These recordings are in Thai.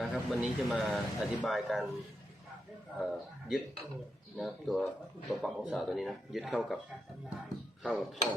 นะครับวันนี้จะมาอธิบายการยึดนะครับตัวตัวปรับองศาตัวนี้นะยึดเข้ากับเข้ากับท่อ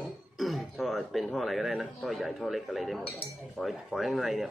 ท่อเป็นท่ออะไรก็ได้นะท่อใหญ่ท่อเล็กอะไรได้หมดขอให้ขอให้ข้างในเนี่ย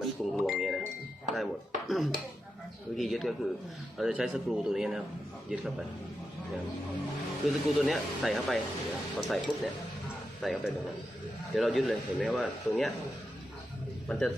มันกลวงๆเงี้ยนะได้หมด วิธียึดก็คือ เราจะใช้สกรูตัวนี้นะครับยึดเข้าไปนะคือสกรูตัวเนี้ยใส่เข้าไปพอใส่ปุ๊บเนี่ยใส่เข้าไปตรงนั้นเดี๋ยวเรายึดเลยเห็นไหมว่าตรงเนี้ยมันจะ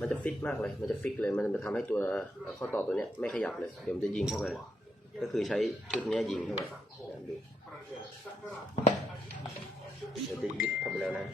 มันจะฟิตมากเลย มันจะฟิกเลย มันจะทำให้ตัวข้อต่อตัวเนี้ยไม่ขยับเลย เดี๋ยวมันจะยิงเข้าไปเลยก็คือใช้ชุดเนี้ยยิงเข้าไปดูเดี๋ยวจะยึดเข้าไปแล้วนะ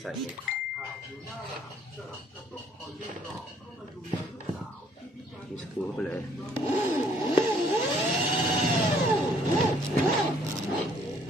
ใส่เนี่ยยิงสกูเข้าไปเลย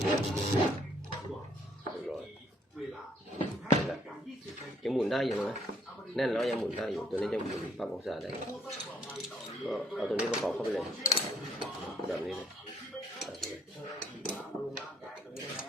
เรียบร้อยนั่นแหละยังหมุนได้อยู่นะ แน่นแล้วยังหมุนได้อยู่ตัวนี้จะหมุนปรับองศาได้ก็เอาตัวนี้ประกอบเข้าไปเลยแบบนี้เลย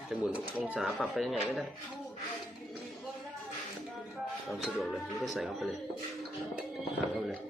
จะหมุนองศาปรับไปยังไงก็ได้ตามสะดวกเลยนี่ก็ใส่เข้าไปเลยทางเข้าไปเลย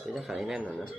เดี๋ยวจะขายให้แน่นหน่อยนะ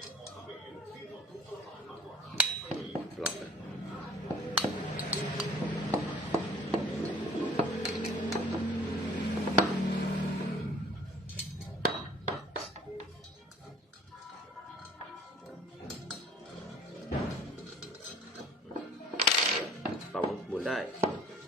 ได้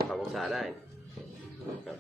ปรับองศาได้ครับ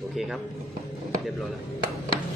โอเคครับ เรียบร้อยแล้ว